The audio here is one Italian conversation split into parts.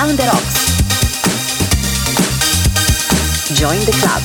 Around the Rocks. Join the club.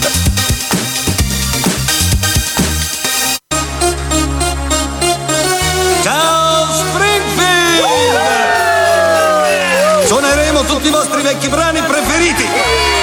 Ciao Springfield! Suoneremo tutti i vostri vecchi brani preferiti.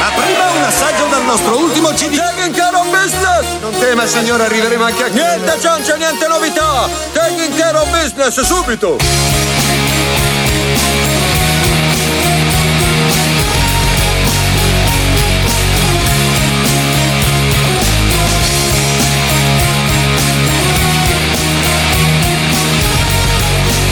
Ma prima un assaggio dal nostro ultimo CD. Taking care of business! Non tema signore, arriveremo anche a Niente John, c'è niente novità! Taking care of business, subito!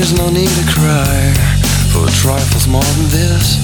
There is no need to cry for trifles more than this.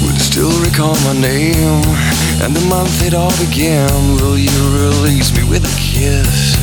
You still recall my name and the month it all began? Will you release me with a kiss?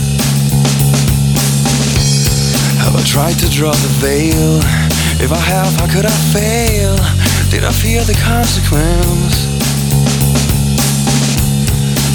Have I tried to draw the veil? If I have, how could I fail? Did I fear the consequence?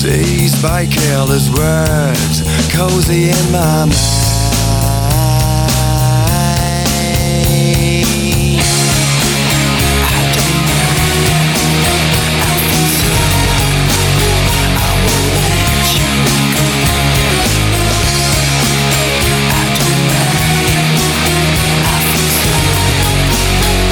Dazed by careless words, cozy in my mind.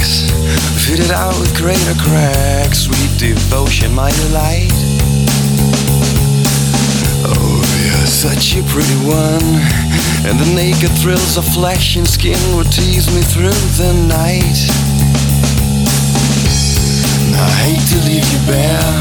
Wax, fitted out with greater cracks, sweet devotion, my delight. Oh, you're such a pretty one, and the naked thrills of flesh and skin would tease me through the night. I hate to leave you bare.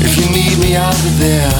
If you need me, I'll be there.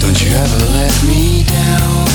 Don't you ever let me down.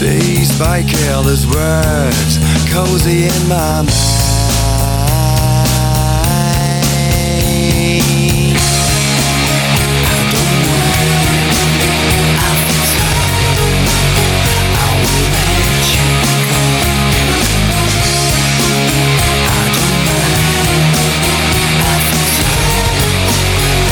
Dazed by careless words, cozy in my mind.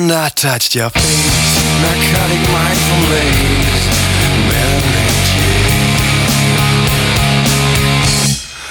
And I touched your face, narcotic lace, Mary Jane.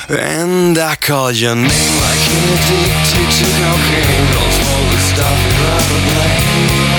And I called your name like an addicted to cocaine. Don't smoke the stuff you rather blame.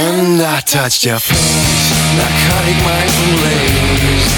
And I touched your face, narcotic mindful lace,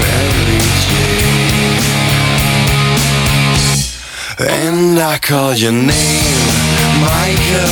Mary Jane. And I called your name, Michael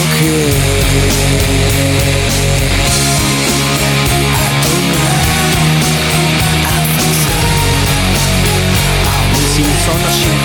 Simpson,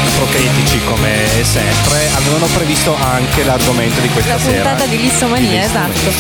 ipocritici come sempre, avevano previsto anche l'argomento di questa La sera. puntata di Lissomania, esatto.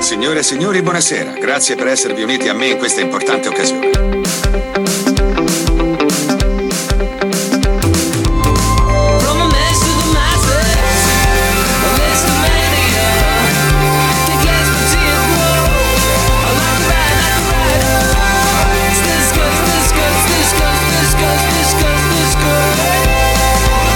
Signore e signori, buonasera. Grazie per esservi uniti a me in questa importante occasione.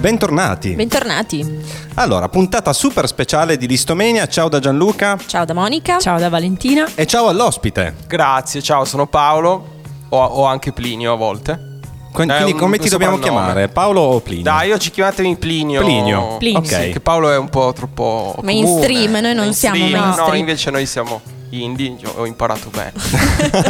Bentornati. Bentornati. Allora, puntata super speciale di Listomenia. Ciao da Gianluca Ciao da Monica. Ciao da Valentina. e ciao all'ospite. Grazie, ciao, sono Paolo. O, o anche Plinio a volte. Quindi un- come ti dobbiamo chiamare? Paolo o Plinio? Dai, oggi chiamatemi Plinio. Plinio. Plinio. Ok. Sì, che Paolo è un po' troppo Mainstream, comune. noi non siamo No, mainstream. invece noi siamo indie, ho imparato bene.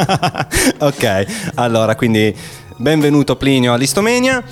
ok, allora quindi benvenuto Plinio all'Istomenia.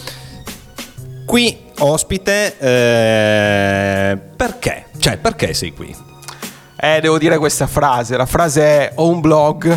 Qui ospite, eh, perché? Cioè, perché sei qui? Eh, devo dire questa frase. La frase è ho un blog,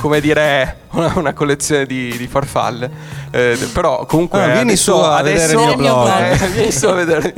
come dire una, una collezione di, di farfalle. Eh, però comunque Ah, vieni adesso, su a adesso- vedere il mio blog. Eh, vieni su a vedere.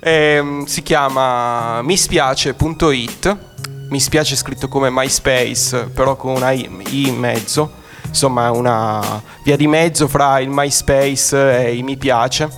Ehm, si chiama mispiace.it. Mi spiace scritto come MySpace, però con una I, I in mezzo. Insomma, una via di mezzo fra il MySpace e i mi piace.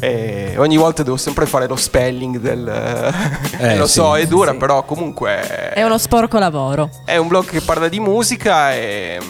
E ogni volta devo sempre fare lo spelling del... Eh, lo sì. so, è dura, però comunque... È uno sporco lavoro. È un blog che parla di musica e,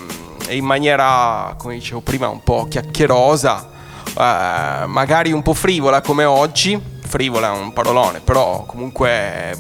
e in maniera, come dicevo prima, un po' chiacchierosa, eh, magari un po' frivola come oggi. Frivola è un parolone, però comunque,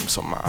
insomma,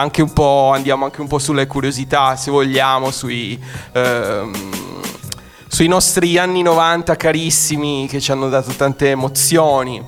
anche un po', andiamo anche un po' sulle curiosità, se vogliamo, sui... ehm, sui nostri anni 90 carissimi che ci hanno dato tante emozioni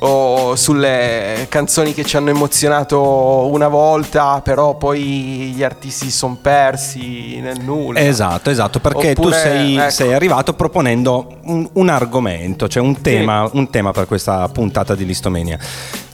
o sulle canzoni che ci hanno emozionato una volta però poi gli artisti si sono persi nel nulla Esatto, esatto, perché tu Oppure, sei, ecco. sei arrivato proponendo un, un argomento, cioè un tema, un tema per questa puntata di Listomania.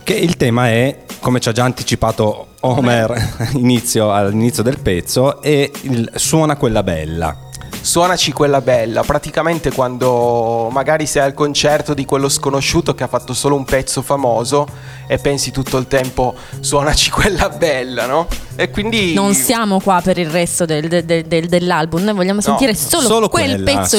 Che il tema è, come ci ha già anticipato Homer inizio- all'inizio del pezzo, è il suona quella bella. Suonaci quella bella, praticamente quando magari sei al concerto di quello sconosciuto che ha fatto solo un pezzo famoso e pensi tutto il tempo suonaci quella bella, no? E quindi... Non siamo qua per il resto del- del- del- del- dell'album, noi vogliamo sentire solo, quel quella, pezzo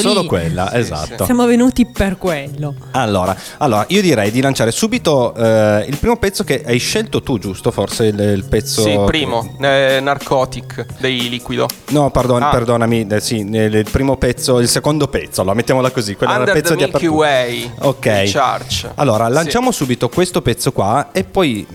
solo lì. quella, esatto. Siamo venuti per quello. Allora, allora, io direi di lanciare subito eh, il primo pezzo che hai scelto tu, giusto? Forse il, il pezzo... Sì, che- primo, eh, Narcotic dei Liquido. No, pardon- Ah. perdonami, eh, sì, il primo pezzo, il secondo pezzo, allora mettiamola così, quello era il Under pezzo the di Milky apertura. Way Ok. Church. Allora, Sì. lanciamo subito questo pezzo qua e poi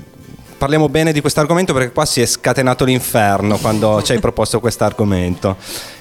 parliamo bene di questo argomento perché qua si è scatenato l'inferno quando ci hai proposto questo argomento.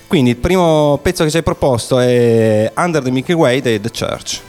Quindi il primo pezzo che ci hai proposto è Under the Milky Way dei The Church.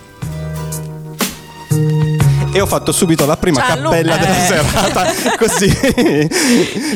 E ho fatto subito la prima Ciao, Lu- cappella della eh. serata, così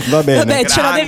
va bene. Vabbè, ce la eh,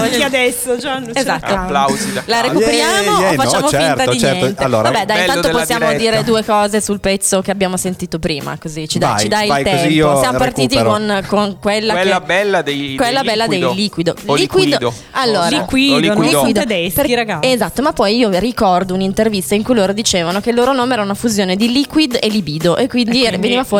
anche adesso, Gianlu. ce la Esatto. cava. Applausi da La recuperiamo Yeah, yeah, o no, facciamo finta certo, di certo. niente? Allora, Vabbè, dai, intanto possiamo diretta. dire due cose sul pezzo che abbiamo sentito prima, così ci dai, Vai, ci dai vai, il tempo. Siamo partiti con, con quella, Quella che- bella dei- quella dei bella liquido. dei liquido. O liquido. Allora, Liquido, O liquido. Liquido. tedeschi, ragazzi. Esatto, ma poi io ricordo un'intervista in cui loro dicevano che il loro nome era una fusione di liquid e libido e quindi, E quindi veniva fuori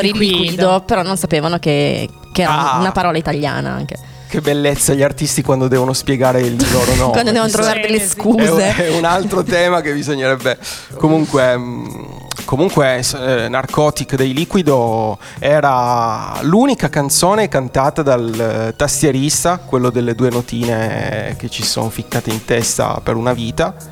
liquido. liquido, però non sapevano che, che era Ah. una parola italiana anche. Che bellezza gli artisti quando devono spiegare il loro nome. Quando devono trovare delle sì. è un, scuse. è un altro tema che bisognerebbe. Comunque, mh, comunque eh, Narcotic dei Liquido era l'unica canzone cantata dal eh, tastierista, quello delle due notine che ci sono ficcate in testa per una vita.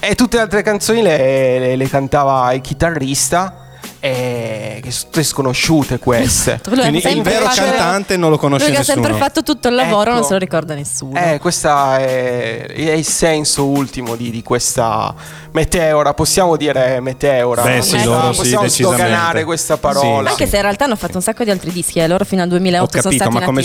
E tutte le altre canzoni le, le- le cantava il chitarrista. E che sono tutte sconosciute queste. Lui ha Quindi il vero fatto- cantante non lo conosce Lui che ha nessuno. sempre fatto tutto il lavoro, Ecco. non se lo ricorda nessuno. Eh, questo è, è il senso ultimo di, di questa meteora. Possiamo dire meteora. Beh, sì, Possiamo- loro sì, possiamo decisamente. sdoganare questa parola. Sì, Anche se in realtà hanno fatto un sacco di altri dischi, eh, loro fino al 2008 Ho sono capito, stati ma in come è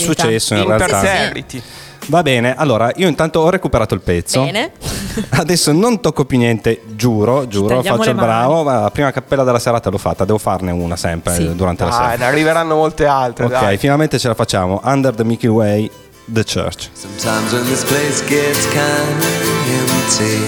successo in realtà? Imperterriti. Va bene, allora io intanto ho recuperato il pezzo. Bene. Adesso non tocco più niente, giuro, giuro, tagliamo faccio il bravo, ma la prima cappella della serata l'ho fatta, devo farne una sempre Sì. durante la Dai, serata. ne arriveranno molte altre. Ok, dai. finalmente ce la facciamo. Under the Milky Way, The Church. Sometimes when this place gets kinda empty,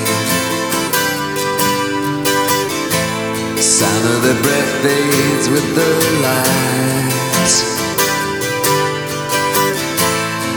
sound of their breath fades with the light.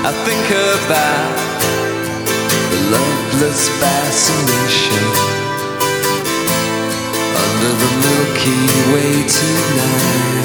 I think about the loveless fascination under the Milky Way tonight.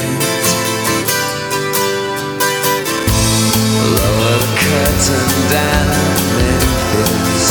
Lower the curtain down, Memphis.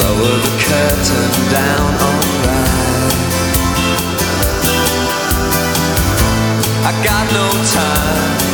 Lower the curtain down, alright. I got no time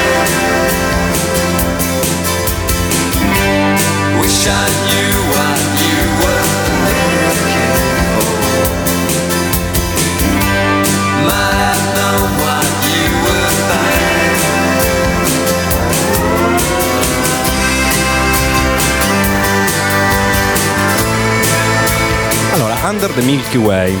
Milky Way.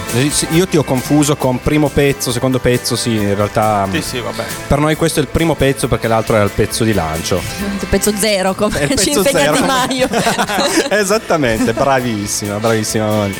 Io ti ho confuso con primo pezzo, secondo pezzo, sì, in realtà. Sì, sì, vabbè. Per noi questo è il primo pezzo perché l'altro era il pezzo di lancio. Il pezzo zero, come il ci impegna zero. Di Maio. Esattamente, bravissima, bravissima. Moni.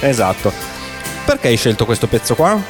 Esatto. Perché hai scelto questo pezzo qua?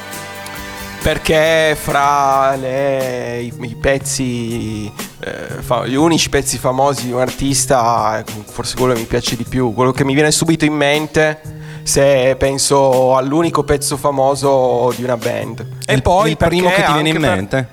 Perché fra le- i, i pezzi, eh, fa- gli unici pezzi famosi di un artista, eh, forse quello che mi piace di più, quello che mi viene subito in mente se penso all'unico pezzo famoso di una band. E il, poi il primo che ti viene in anche per- mente?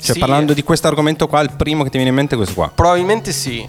Cioè, Sì. parlando di questo argomento qua, il primo che ti viene in mente è questo qua. Probabilmente sì.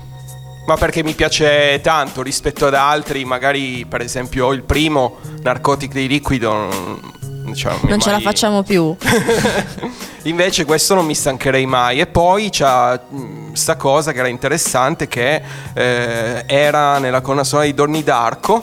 Ma perché mi piace tanto rispetto ad altri, magari per esempio il primo, Narcotic dei Liquido, non, cioè, è Non ce la mai- facciamo più. Invece questo non mi stancherei mai. E poi c'ha mh, sta cosa che era interessante che eh, era nella colonna sonora di Donnie Darko.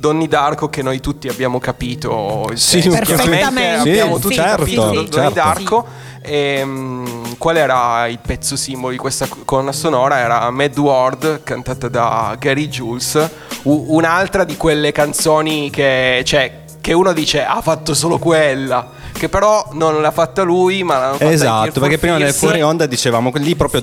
Donnie Darko che noi tutti abbiamo capito. Sì, perfettamente. Sì, abbiamo sì, tutti certo, capito sì. Donnie certo. Darko. E, mh, qual era il pezzo simbolo di questa colonna sonora? Era Mad World cantata da Gary Jules. U- un'altra di quelle canzoni che, cioè, che uno dice ha fatto solo quella. Che però non l'ha fatta lui, ma l'hanno fatta Esatto, perché prima nel fuori onda dicevamo che lì proprio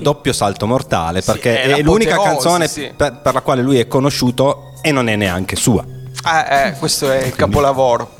doppio salto mortale, perché è è, l'unica canzone sì. per, per la quale lui è conosciuto e non è neanche sua. Eh, eh, questo è il capolavoro.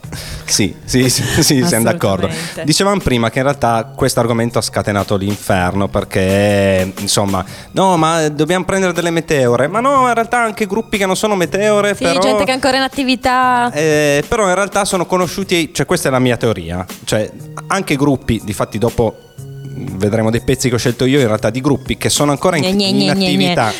Sì, sì, sì, sì, siamo d'accordo. Dicevamo prima che in realtà questo argomento ha scatenato l'inferno perché, insomma, no, ma dobbiamo prendere delle meteore. Ma no, in realtà anche gruppi che non sono meteore, Sì, però... gente che è ancora in attività. Eh, però in realtà sono conosciuti, cioè questa è la mia teoria, cioè anche gruppi, difatti dopo mh, vedremo dei pezzi che ho scelto io in realtà di gruppi che sono ancora in, Gne, gne, in gne, gne, attività.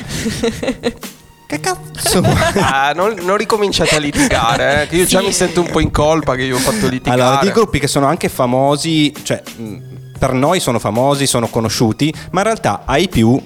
che cazzo? Ah, non, non ricominciate a litigare, eh, che io già mi sento un po' in colpa che io ho fatto litigare. Allora, di gruppi che sono anche famosi, cioè mh, per noi sono famosi, sono conosciuti, ma in realtà ai più,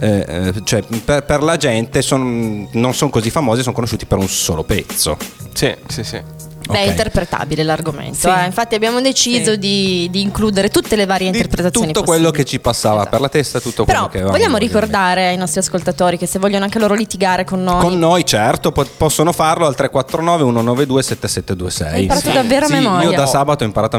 eh, eh, cioè per, per la gente son- non sono così famosi, sono conosciuti per un solo pezzo. Sì, sì, sì. Beh, è Ok. interpretabile l'argomento. Sì. eh. Infatti abbiamo deciso Sì. di, di includere tutte le varie Di interpretazioni tutto quello possibili. che ci passava Esatto. per la testa, tutto Però quello che avevamo vogliamo ricordare ai nostri ascoltatori che se vogliono anche loro litigare con noi, Con noi, certo, po- possono farlo al 349 192 7726. Hai imparato davvero a Sì, memoria. Io da sabato ho imparato a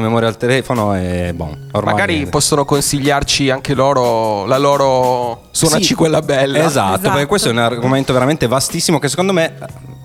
memoria al telefono e bon, ormai Magari possono consigliarci anche loro la loro suonaci Sì, quella bella. Esatto, Esatto. perché questo è un argomento veramente vastissimo che secondo me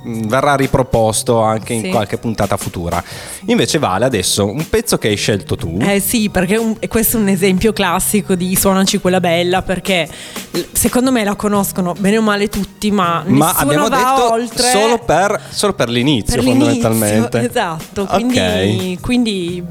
verrà riproposto anche in Sì. qualche puntata futura. Invece Vale adesso un pezzo che hai scelto tu. Eh sì, perché un- questo è un esempio classico di suonaci quella bella, perché secondo me la conoscono bene o male tutti, ma, ma nessuno abbiamo detto oltre solo per, solo per l'inizio per l'inizio, fondamentalmente. Esatto, Ok. quindi, quindi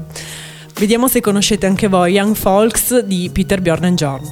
vediamo se conoscete anche voi Young Folks di Peter Bjorn and John.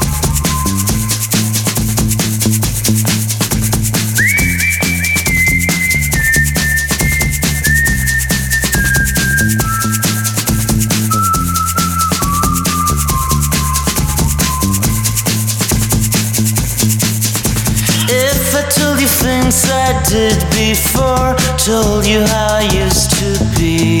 Told you how I used to be,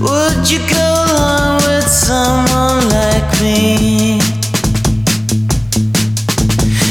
would you go along with someone like me?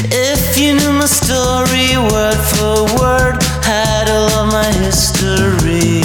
If you knew my story word for word, had all of my history,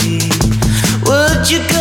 would you go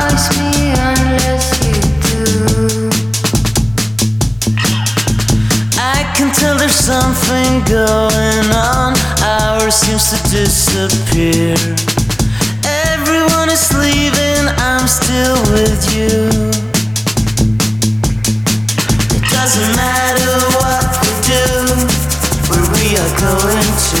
we are going to.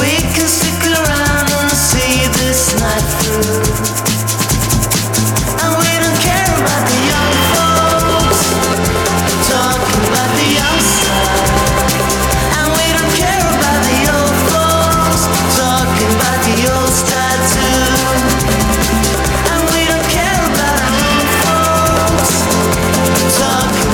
We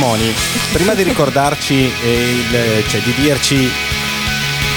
Moni, prima di ricordarci, eh, il- cioè di dirci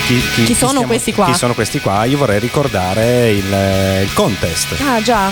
chi, Chi sono questi qua? chi sono questi qua, io vorrei ricordare il, il contest. Ah, già.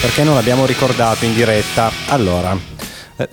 Perché non l'abbiamo ricordato in diretta? Allora,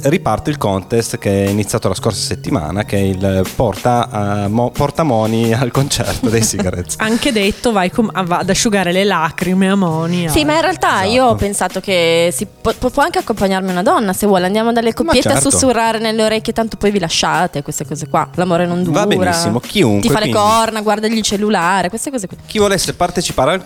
riparte il contest che è iniziato la scorsa settimana, che è il porta, eh, mo- portamoni al concerto dei Cigarettes. Anche detto, vai com- ah, ad asciugare le lacrime a Monia. Sì, ma in realtà Esatto. io ho pensato che si può, anche accompagnarmi una donna se vuole. Andiamo dalle coppiette certo. a sussurrare nelle orecchie, tanto poi vi lasciate, queste cose qua. L'amore non dura. Va benissimo, chiunque, Ti fa le quindi- corna, guarda il cellulare, queste cose qui. Chi volesse partecipare al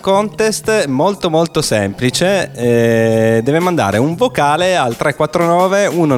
contest, molto molto semplice, eh, deve mandare un vocale al 349 3192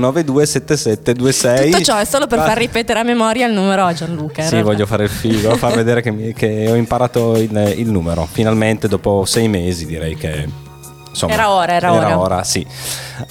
7726. Tutto ciò è solo per far ripetere a memoria il numero a Gianluca. Sì, voglio fare il figo, far vedere che, mi- che ho imparato il, il numero. Finalmente, dopo sei mesi, direi che. Insomma, Era ora, era ora. sì.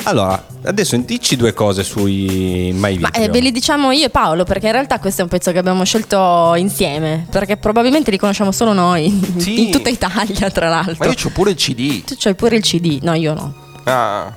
Allora, adesso dici due cose sui My Video. Ma eh, ve li diciamo io e Paolo perché in realtà questo è un pezzo che abbiamo scelto insieme perché probabilmente li conosciamo solo noi Sì. in tutta Italia tra l'altro. Ma io c'ho pure il CD. Tu c'hai pure il CD, no io no. Ah,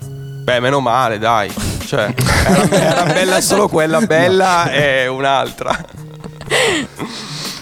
beh, meno male, dai. Cioè, era, era bella solo quella bella e un'altra.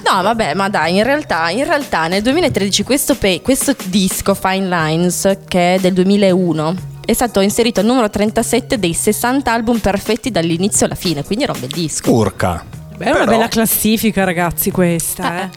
No, vabbè, ma dai, in realtà, in realtà nel 2013 questo, pe- questo disco Fine Lines, che è del 2001, è stato inserito al numero 37 dei 60 album perfetti dall'inizio alla fine, quindi era un bel disco. Urca. Beh, è una Però- bella classifica, ragazzi, questa. eh.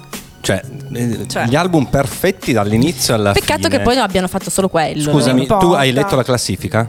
Cioè, eh, Cioè. gli album perfetti dall'inizio alla Peccato fine. che poi non abbiano fatto solo quello. Scusami, tu hai letto la classifica?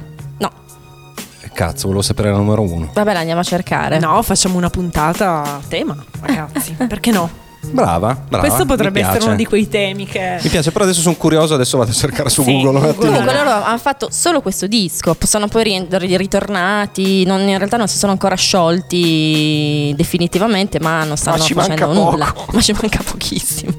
Cazzo, volevo sapere la numero uno. vabbè, la andiamo a cercare. No, facciamo una puntata a tema, ragazzi. Perché no? Brava, brava. Questo potrebbe essere uno di quei temi che. Mi piace, però adesso sono curioso, adesso vado a cercare su Sì, Google un attimo. Comunque loro hanno fatto solo questo disco, sono poi ri- ri- ritornati, non- in realtà non si sono ancora sciolti definitivamente, ma non stanno ci facendo nulla. poco. Ma ci manca pochissimo.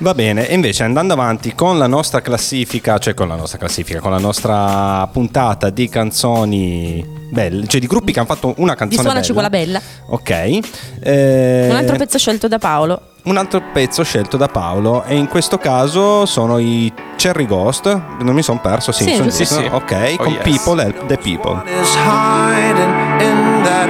Va bene, e invece andando avanti con la nostra classifica, cioè con la nostra classifica, con la nostra puntata di canzoni belle, cioè di gruppi che hanno fatto una Di canzone suonaci bella. quella bella. Ok. Eh, Un altro pezzo scelto da Paolo. un altro pezzo scelto da Paolo e in questo caso sono i Cherry Ghost, non mi sono perso, sì, Sì, sono-. Sì, sì. ok, Oh, con yes. People Help the People. is hiding in that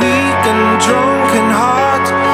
weak and drunken heart.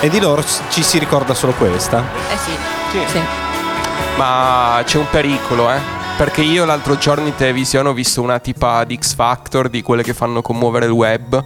E di loro ci si ricorda solo questa. Eh sì. Sì. sì. Ma c'è un pericolo, eh. Perché io l'altro giorno in televisione ho visto una tipa di X Factor, di quelle che fanno commuovere il web.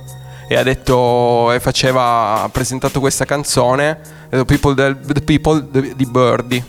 E ha detto, e faceva, ha presentato questa canzone, detto People, del- the people the- di Birdie.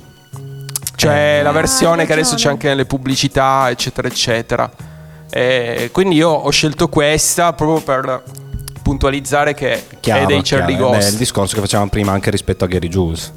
Cioè Eh. la versione hai che adesso c'è anche nelle pubblicità, eccetera, eccetera. E quindi io ho scelto questa proprio per puntualizzare che Chiaro, è dei chiaro. Charlie Eh, beh, Ghost. il discorso che facevamo prima anche rispetto a Gary Jules.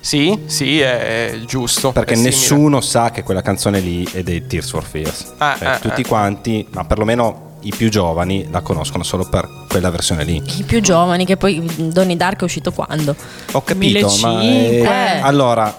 Sì, sì, è giusto. Perché è nessuno sa che quella canzone lì è dei Tears for Fears. Ah, Cioè, eh, tutti eh. quanti, ma perlomeno i più giovani, la conoscono solo per quella versione lì. I più giovani, che poi Donnie Dark è uscito quando? Ho capito, ma 1500. eh, Eh. allora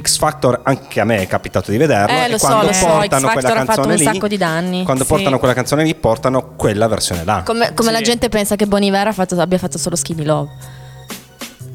X Factor anche a me è capitato di vederlo Eh, e lo so, quando lo so, portano X quella canzone un lì sacco di danni. quando Sì. portano quella canzone lì portano quella versione là. Come, come Sì. la gente pensa che Bon Iver ha fatto- abbia fatto solo Skinny Love.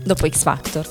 Dopo X Factor.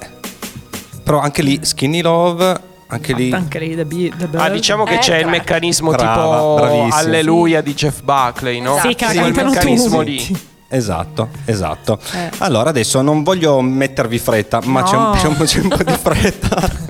Però anche lì Skinny Love anche lì Anche lei The, Be- The Ah, diciamo che Eh, c'è il tra- meccanismo Brava, tipo bravissimo. Alleluia di Jeff Buckley, no? Sì, che la quel meccanismo tutti. lì. Esatto, esatto. Eh. Allora adesso non voglio mettervi fretta, ma c'è, un, No. c'è un- c'è un po' di fretta.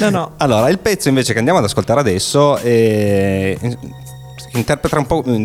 No, no. Allora, il pezzo invece che andiamo ad ascoltare adesso è- interpreta un po' mm,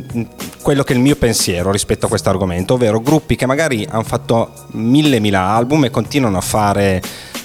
quello che è il mio pensiero rispetto a questo argomento, ovvero gruppi che magari hanno fatto mille mila album e continuano a fare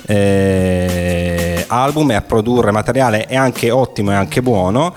eh, album e a produrre materiale è anche ottimo e anche buono,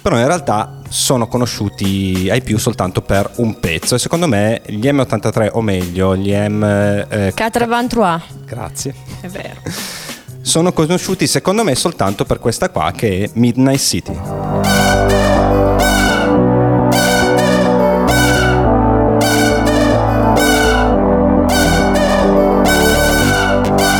però in realtà sono conosciuti ai più soltanto per un pezzo e secondo me gli M83 o meglio gli M... eh, 423. grazie È vero. sono conosciuti secondo me soltanto per questa qua che è Midnight City.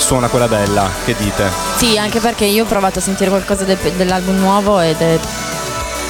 Suona quella bella, che dite? Sì, anche perché io ho provato a sentire qualcosa del- dell'album nuovo ed è,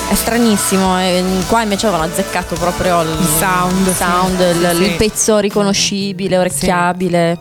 è stranissimo. E qua invece avevano azzeccato proprio il, sound, sì. sound, il, Sì, sì. il pezzo riconoscibile, orecchiabile.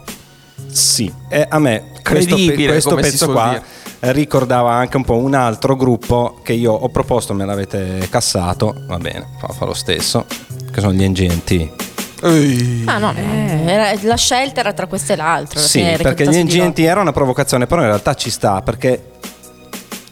Sì, e a me questo, pe- questo pezzo qua dire. eh, ricordava anche un po' un altro gruppo che io ho proposto, me l'avete cassato, va bene, fa, fa lo stesso, che sono gli NGNT. Ah no, era- la scelta era tra questo e l'altro. Sì, perché gli NGNT era una provocazione, però in realtà ci sta perché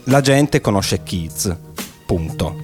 la gente conosce Kids, punto.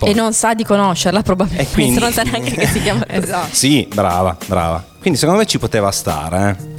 loro. E non sa di conoscerla probabilmente, E quindi- non sa neanche che si chiama Esatto. Sì, brava, brava. Quindi secondo me ci poteva stare. eh.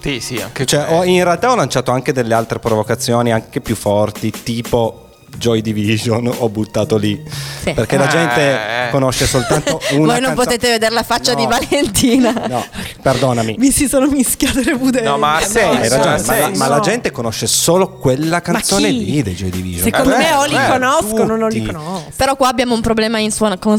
Sì, sì, anche Cioè, ho- in realtà ho lanciato anche delle altre provocazioni anche più forti, tipo Joy Division, ho buttato lì. Sì. Perché la gente Eh. conosce soltanto una Voi non canzo- potete vedere la faccia No. di Valentina. No, perdonami. Mi si sono mischiate le budelle. No, ma ha senso, Hai ragione, ha ma, la, senso. ma la gente conosce solo quella canzone chi? lì dei Joy Division. Secondo Eh, me o li eh, conoscono o non li tutti. conoscono. Però qua abbiamo un problema in suona- con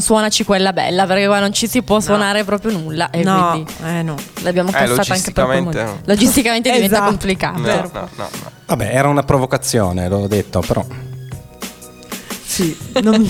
Suonaci quella bella, perché qua non ci si può suonare proprio nulla. E No, quindi eh no. l'abbiamo Eh, cassata anche per quel logisticamente motivo. no. Logisticamente diventa Esatto. complicato. No, no, no, no. Vabbè, era una provocazione, l'ho detto, però. Sì, non,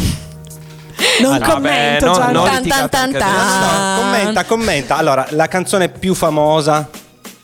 non no, commento. vabbè, no, Tan, tan, tan. Commenta, commenta. Allora, la canzone più famosa.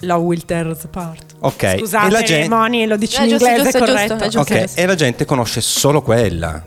La Will Tears Apart. Ok. Scusate, e la gente, Moni, lo dici Eh, in giusto, inglese, giusto, corretto. giusto, giusto. ok, e la gente conosce solo quella.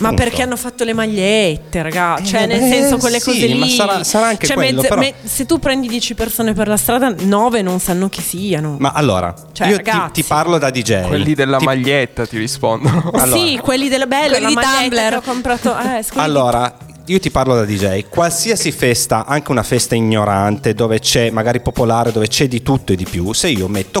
Ma perché hanno fatto le magliette, raga? Eh, Cioè, nel vabbè, senso, quelle sì, cose lì. ma sarà- sarà anche Cioè, quello, però- se tu prendi 10 persone per la strada, 9 non sanno chi siano. Ma allora, Cioè, io ti, ragazzi. ti parlo da DJ. Quelli della Ti- maglietta ti rispondono. allora. Sì, quelli della bella, Quelli la di maglietta Tumblr. che ho comprato. Eh, Allora, io ti parlo da DJ. Qualsiasi festa, anche una festa ignorante, dove c'è, magari popolare, dove c'è di tutto e di più, se io metto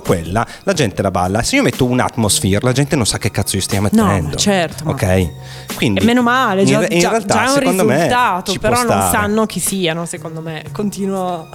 quella, la gente la balla. Se io metto un atmosphere, la gente non sa che cazzo io stia No, mettendo. ma certo, Ok? Quindi. E meno male, già, in, in già- realtà, già è un me, risultato, può però non sanno chi siano, secondo me. Continuo.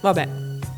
Vabbè,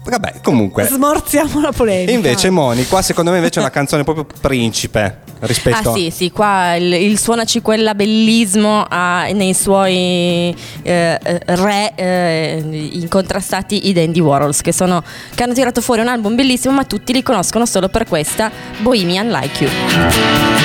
Vabbè, comunque. smorziamo la polemica. Invece Moni, qua secondo me invece è una canzone proprio principe rispetto Ah sì, sì, qua il, il Suonaci quella bellismo ha nei suoi eh, eh, re eh, incontrastati i Dandy Warhols che, sono, che hanno tirato fuori un album bellissimo ma tutti li conoscono solo per questa Bohemian Like You. You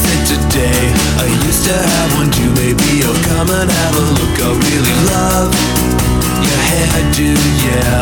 it today? I used to have one too. Maybe you'll come and have a look. I really love your hairdo. Yeah,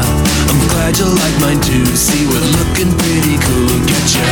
I'm glad you like mine too. See, we're looking pretty cool. Look at ya.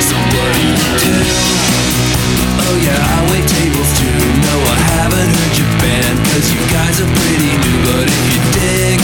So what do you do? Oh yeah, I wait tables too. No, I haven't heard your band, cause you guys are pretty new. But if you dig,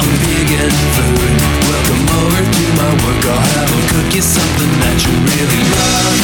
I'm vegan food. Welcome over to my work. I'll have them cook you something that you really love.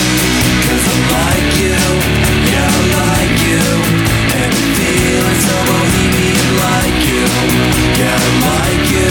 Cause I like you, yeah, I like you. And I'm feeling so bohemian like you. Yeah, I like you,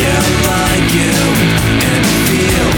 yeah, I like you. And I feel,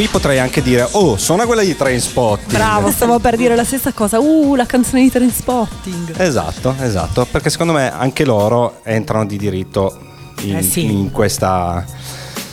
Qui potrei anche dire, oh, suona quella di Trainspotting. Bravo, stavo per dire la stessa cosa. Uh, la canzone di Trainspotting. Esatto, esatto, perché secondo me anche loro entrano di diritto in, Eh sì. in questa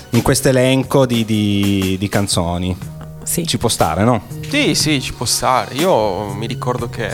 in questo elenco di, di- di canzoni. Ci può stare, no? Sì, sì, ci può stare. Io mi ricordo che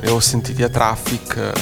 li ho sentiti a Traffic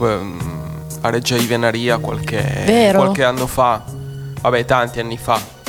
ehm, a Reggio di Venaria qualche, qualche anno fa. Vabbè, tanti anni fa.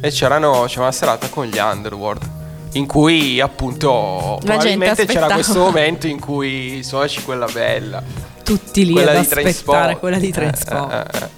E c'erano, c'era una serata con gli Underworld. In cui appunto La probabilmente c'era questo momento in cui suonaci quella bella. Tutti lì quella ad di aspettare quella di Eh, Trainspot. eh, eh, eh.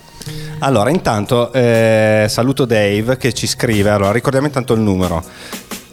Allora, intanto eh, saluto Dave che ci scrive. Allora, ricordiamo intanto il numero.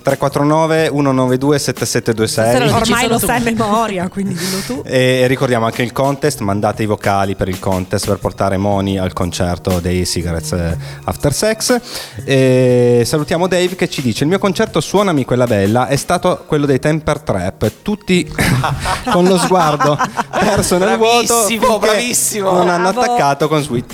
349 192 7726 Ormai lo sai a memoria, quindi dillo tu. E ricordiamo anche il contest, mandate i vocali per il contest per portare Moni al concerto dei Cigarettes eh, After Sex. E salutiamo Dave che ci dice: Il mio concerto Suonami quella bella è stato quello dei Temper Trap, tutti con lo sguardo perso nel vuoto. Bravissimo. Non hanno Bravo. attaccato con Sweet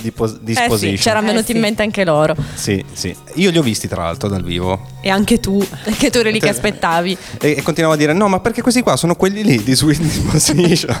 Disposition. Eh sì, c'erano venuti in mente anche loro. Sì, sì. Io li ho visti tra l'altro dal vivo. E anche tu. Che tu eri lì che aspettavi. E, e continuavo a dire: No, ma perché questi qua sono quelli lì di Sweet Disposition.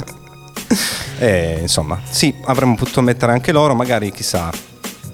e insomma, sì, avremmo potuto mettere anche loro, magari chissà.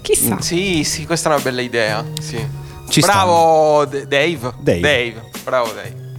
Chissà. Sì, sì, questa è una bella idea. Sì. Ci Bravo D- Dave. Dave. Bravo Dave.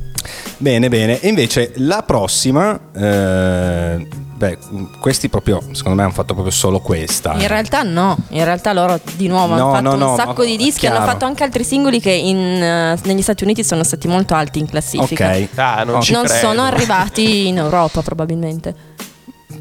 Bene, bene. E invece la prossima, eh, beh, questi proprio, secondo me hanno fatto proprio solo questa. In realtà no, in realtà loro di nuovo No, hanno fatto no, no, un sacco di dischi, chiaro. hanno fatto anche altri singoli che in, eh, negli Stati Uniti sono stati molto alti in classifica. Ok. Ah, non ci Non credo. sono arrivati in Europa probabilmente.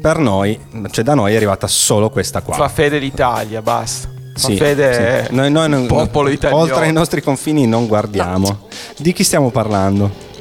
Per noi, cioè da noi è arrivata solo questa qua. Fa fede l'Italia, basta. Fa Sì, fede sì. Noi, noi non- popolo italiano. oltre ai nostri confini non guardiamo. Di chi stiamo parlando?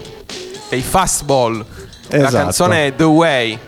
dei fastball. La Esatto. canzone è The Way.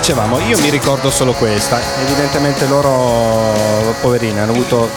Dicevamo, io mi ricordo solo questa. Evidentemente loro, poverini, hanno avuto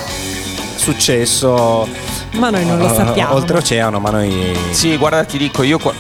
successo. Ma noi non lo eh, sappiamo. Oltreoceano, ma noi. Sì, guarda, ti dico, io qua-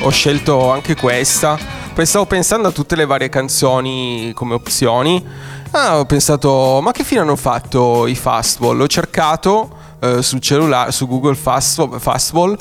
ho scelto anche questa. Poi stavo pensando a tutte le varie canzoni come opzioni. Ah, ho pensato, ma che fine hanno fatto i fastball? Ho cercato eh, sul cellulare, su Google Fastball, fastball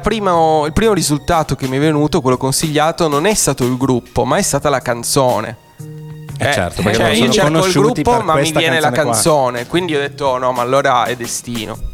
prima- il primo risultato che mi è venuto, quello consigliato, non è stato il gruppo, ma è stata la canzone. Eh, certo, perché cioè, loro io cerco il gruppo, ma mi viene la canzone qua. Quindi ho detto, "Oh, no, ma allora è destino.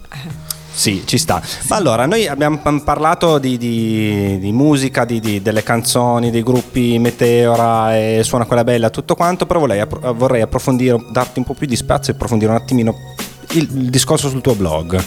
Sì, ci sta. Ma allora, noi abbiamo parlato di, di- di musica, di- delle canzoni, dei gruppi Meteora e Suona quella bella, tutto quanto, però vorrei, vorrei approfondire, darti un po' più di spazio e approfondire un attimino il, il discorso sul tuo blog.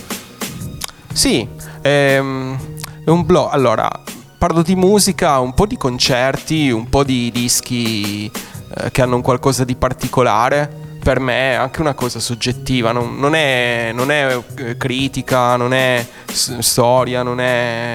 Sì, ehm, è un blog. Allora, parlo di musica, un po' di concerti, un po' di dischi eh, che hanno un qualcosa di particolare. Per me è anche una cosa soggettiva, non, non è, non è, eh, critica, non è s- storia, non è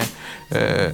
eh,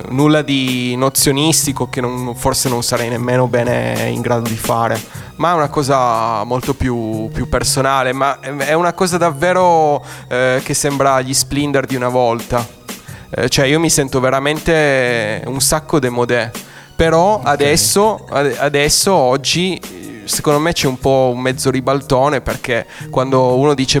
nulla di nozionistico che non- forse non sarei nemmeno bene in grado di fare, ma è una cosa molto più, più personale, ma è una cosa davvero eh, che sembra gli Splinter di una volta. Eh, cioè io mi sento veramente un sacco demodè. Però adesso, ade- adesso, oggi, secondo me c'è un po' un mezzo ribaltone perché quando uno dice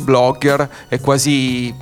blogger è quasi,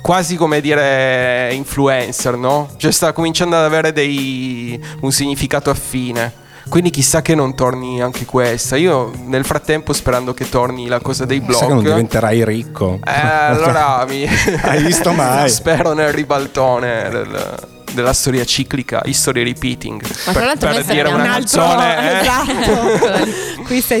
quasi come dire influencer, no? Cioè sta cominciando ad avere dei, un significato affine. Quindi chissà che non torni anche questa. Io nel frattempo sperando che torni la cosa dei blog. Sai che non diventerai ricco. Eh, allora mi... Hai visto mai? Spero nel ribaltone del- della storia ciclica, history repeating. Ma tra l'altro noi dire sappiamo- una Un altro, canzone. eh. esatto. Qui stai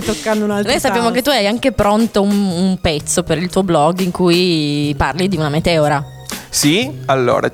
toccando un altro Noi sappiamo tasto. che tu hai anche pronto un, un pezzo per il tuo blog in cui parli di una meteora. Sì, allora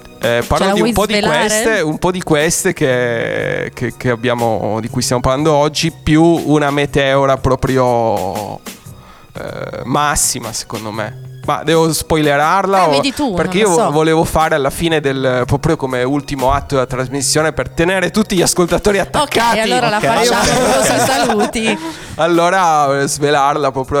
eh, parlo la di un po' di queste, un po' di queste che, che- che abbiamo, di cui stiamo parlando oggi, più una meteora proprio eh, massima, secondo me. Ma devo spoilerarla? Eh, o- vedi tu, perché io lo so. volevo fare alla fine del proprio come ultimo atto della trasmissione per tenere tutti gli ascoltatori Ok, attaccati. allora la ok. facciamo sui saluti. Allora eh, svelarla proprio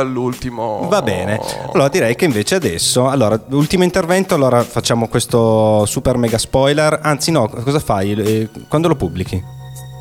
all'ultimo. Va bene, allora direi che invece adesso, allora, ultimo intervento, allora facciamo questo super mega spoiler, anzi no, cosa fai? Eh, Quando lo pubblichi?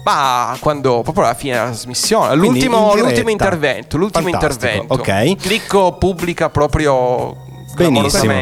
Ma quando proprio alla fine della trasmissione, l'ultimo, in l'ultimo intervento, l'ultimo Fantastico, intervento. ok. Clicco pubblica proprio Benissimo,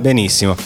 benissimo.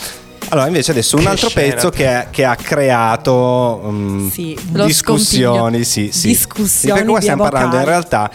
Allora invece adesso un Che altro scena. pezzo che, che ha creato mm, Sì, lo discussioni, sì, sì. Discussioni Perché qua stiamo parlando in realtà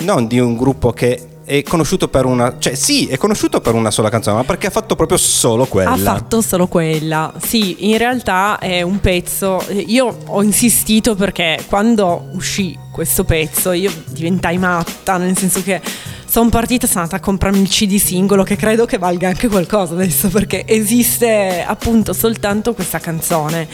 non di un gruppo che è conosciuto per una, cioè sì, è conosciuto per una sola canzone, ma perché ha fatto proprio solo quella. Ha fatto solo quella. Sì, in realtà è un pezzo. Io ho insistito perché quando uscì questo pezzo io diventai matta, nel senso che sono partita, sono andata a comprarmi il CD singolo che credo che valga anche qualcosa adesso perché esiste appunto soltanto questa canzone.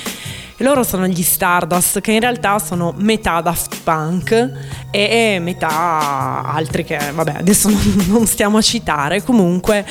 E loro sono gli Stardust, che in realtà sono metà Daft Punk e metà altri che, vabbè, adesso non, stiamo a citare. Comunque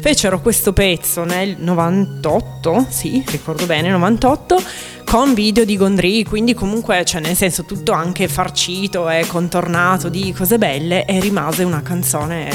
fecero questo pezzo nel 98, sì, ricordo bene, 98, con video di Gondry, quindi comunque, cioè nel senso tutto anche farcito e contornato di cose belle e rimase una canzone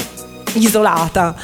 isolata.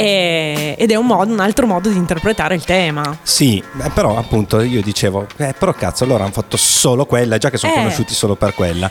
E- ed è un, modo, un altro modo di interpretare il tema. Sì, beh, però appunto io dicevo, eh, però cazzo, loro hanno fatto solo quella, già che sono Eh. conosciuti solo per quella.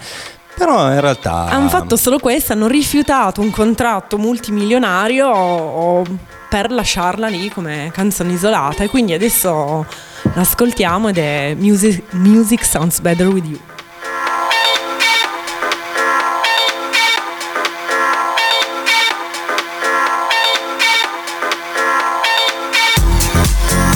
Però in realtà... Hanno fatto solo questo, hanno rifiutato un contratto multimilionario o- o per lasciarla lì come canzone isolata e quindi adesso l'ascoltiamo ed è Music, Music Sounds Better With You.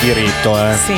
Diritto, eh. Sì.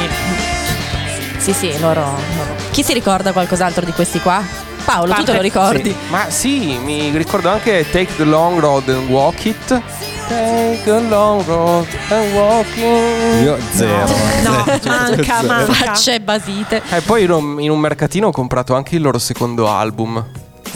Sì, sì, loro, loro. Chi si ricorda qualcos'altro di questi qua? Paolo, tu te lo ricordi? Sì. Ma sì, mi ricordo anche Take the Long Road and Walk It. Take the long road and walk it. Io zero. No, Zero. manca, Zero. manca. Facce basite. E poi in un, in un mercatino ho comprato anche il loro secondo album.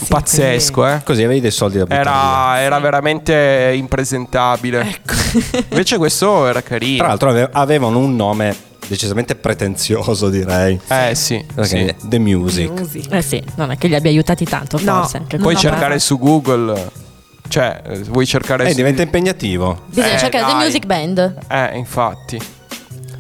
Pazzesco, eh. Così avevi dei soldi da buttare Era, era veramente impresentabile. Invece questo era carino. Tra l'altro ave- avevano un nome decisamente pretenzioso, direi. Eh sì, Perché The Music. Eh sì, non è che li abbia aiutati tanto, No. forse. anche Puoi cercare su Google. Cioè, eh, vuoi cercare Eh, su. diventa impegnativo. Bisogna Eh, cercare The dai. Music Band. Eh, infatti.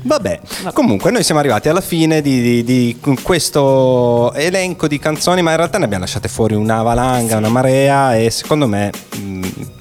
Vabbè, comunque noi siamo arrivati alla fine di, di- di questo elenco di canzoni, ma in realtà ne abbiamo lasciate fuori una valanga, una marea e secondo me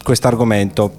questo argomento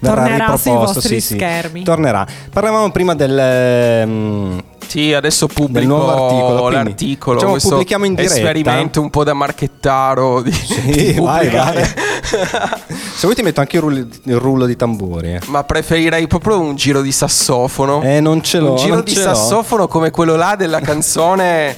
verrà Tornerà sui riproposto. vostri sì, sì, schermi. tornerà. Parlavamo prima del... ehm, Sì, adesso pubblico articolo, l'articolo. facciamo- questo pubblichiamo in diretta. Esperimento un po' da marchettaro. Di, Sì, di vai, pubblicare. Se vuoi ti metto anche il rullo, il rullo di tamburi. eh. Ma preferirei proprio un giro di sassofono. Eh, non ce l'ho. un giro di l'ho. sassofono come quello là della canzone.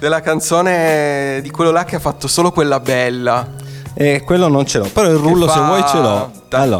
della canzone di quello là che ha fatto solo quella bella. Eh, quello non ce l'ho, però il rullo Che se fa vuoi ce l'ho. Allora.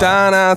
tana,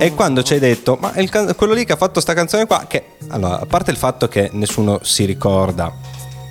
E quando ci hai detto, ma il can- quello lì che ha fatto sta canzone qua, che allora, a parte il fatto che nessuno si ricorda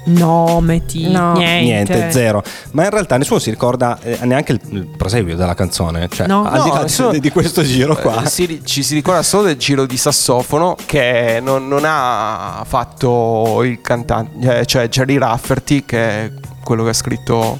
No, metti No. niente. niente, zero, ma in realtà nessuno si ricorda eh, neanche il, il proseguio della canzone, cioè No. al di là nessuno- di, di questo giro qua. Eh, si- ci si ricorda solo del giro di sassofono che non, non ha fatto il cantante, eh, cioè Jerry Rafferty, che è quello che ha scritto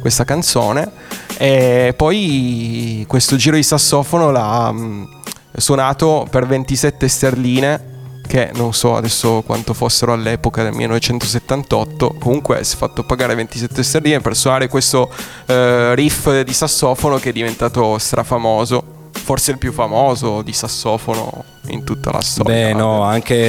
questa canzone. E poi questo giro di sassofono l'ha mh, suonato per 27 sterline. Che non so adesso quanto fossero all'epoca del 1978. Comunque si è fatto pagare 27 sterline per suonare questo eh, riff di sassofono che è diventato strafamoso. Forse il più famoso di sassofono in tutta la storia. Beh, no, anche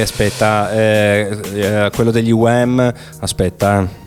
aspetta, eh, eh, quello degli UM, aspetta.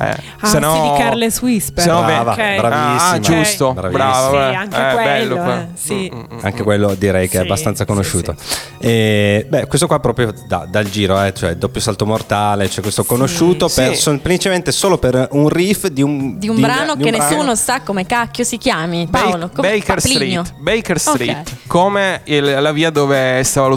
Eh, Ah, se no- sì, di Carles Whisper. se no- Brava, Ok. bravissima. Ah, giusto, Bravissima. brava. Sì, eh. anche Eh, quello, bello qua. eh, sì. Mm, mm, mm. Anche quello direi che è abbastanza sì, conosciuto. E, beh, questo qua proprio da- dal giro, eh, cioè doppio salto mortale, cioè questo conosciuto Sì. per, semplicemente solo per un riff di un, Di un brano di che un brano. nessuno sa come cacchio si chiami. Ba- Paolo, come Baker Plinio. Street, Baker Street, Ok. come il- la via dove stava lo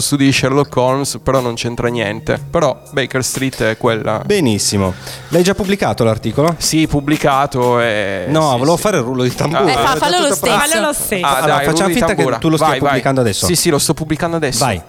studio di Sherlock Holmes, però non c'entra niente. Però Baker Street è quella. Benissimo. L'hai già pubblicato l'articolo? Sì, pubblicato e No, sì, volevo sì. fare il rullo di tamburo. Eh, fa- Era fallo lo stesso. Fallo lo stesso. Ah, Allora, dai, facciamo finta che tu lo stia Vai, vai. pubblicando adesso. Sì, sì, lo sto pubblicando adesso. Vai.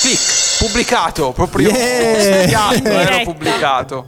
Clic, pubblicato, proprio Yeah! studiato, ero Diretta. pubblicato.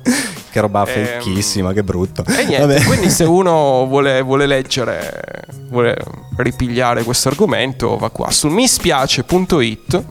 Che roba Ehm, fakissima, che brutto. E niente, Vabbè. quindi se uno vuole, vuole leggere, vuole ripigliare questo argomento, va qua su mispiace.it,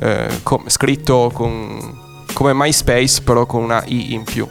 eh, com- scritto con- come MySpace, però con una i in più.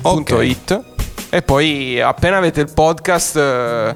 punto .it. E poi appena avete il podcast, eh,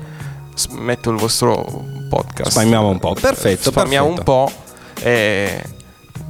metto il vostro podcast. Spammiamo un po'. Perfetto, Spammiamo un po'. E...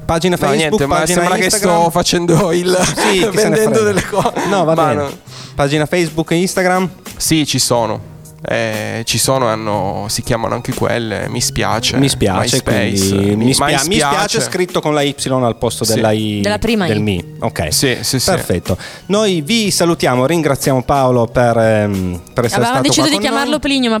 Pagina No, Facebook, niente, ma sembra che Instagram. sto facendo il Sì, vendendo delle cose. No, va bene. no. Pagina Facebook e Instagram? Sì, ci sono. Eh, ci sono, hanno, si chiamano anche quelle. Mi spiace. mi spiace, MySpace. quindi mi, spia- My mi spiace scritto con la Y al posto Sì. della I Della prima del I. mi. Ok. Sì, sì, sì. Perfetto. Noi vi salutiamo, ringraziamo Paolo per, ehm, per essere Avevamo stato deciso di chiamarlo noi. Plinio, ma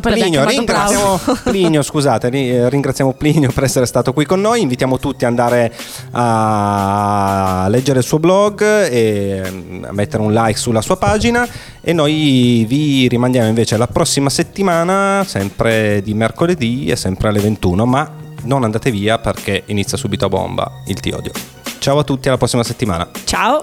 poi Plinio, l'abbiamo ringraziamo. Plinio, scusate, ri- ringraziamo Plinio per essere stato qui con noi. Invitiamo tutti ad andare a leggere il suo blog e ehm, a mettere un like sulla sua pagina e noi vi rimandiamo invece la prossima settimana, sempre di mercoledì e sempre alle 21, ma non andate via perché inizia subito a bomba il Ti Odio. Ciao a tutti, alla prossima settimana. Ciao.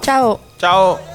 Ciao. Ciao.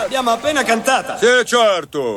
L'abbiamo appena cantata. Sì, certo.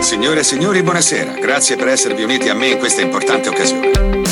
Signore e signori, buonasera. Grazie per esservi uniti a me in questa importante occasione.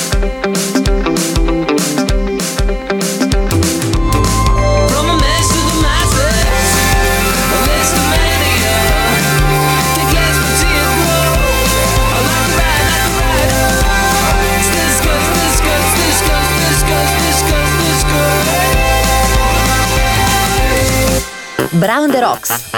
Brown the Rocks.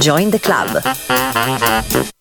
Join the club.